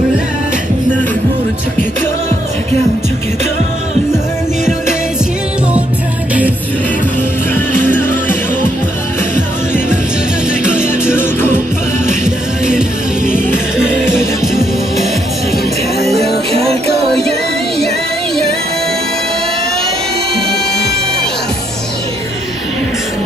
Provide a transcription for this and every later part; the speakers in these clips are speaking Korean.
몰라. 나를 모른 척해도 차가운 척해도 널 밀어내지 못하겠어. 너의 오빠 너의 맘 찾아낼 거야 두고 봐 나의 맘이 내가 닥쳐 지금 달려갈 거야.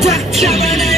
딱 잡아 날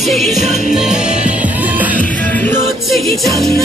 놓치기 전에 놓치기 전에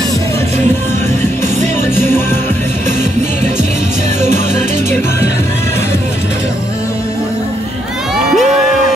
Say what you want, say what you want 네가 진짜로 원하는 게 뭐야